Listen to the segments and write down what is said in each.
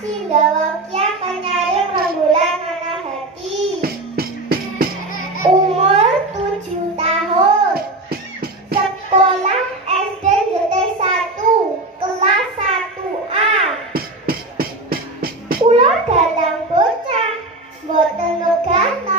sindawakya penyaring rembulan anak hati. Umur tujuh tahun. Sekolah SD GT 1 kelas 1A Ular dalam bocah boten logano.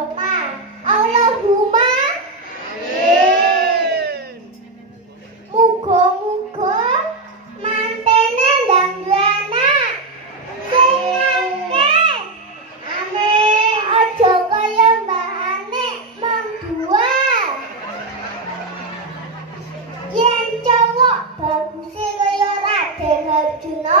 Arjuna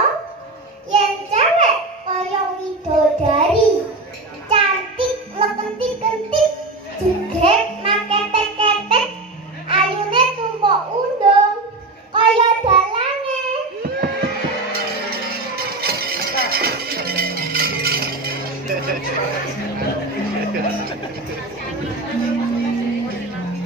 yang cewek koyong widodari cantik lekentik kentik jenggrek maketek-ketek. Ayune tumpuk undung. Kaya dalange.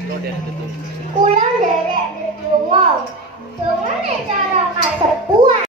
Oh, dia.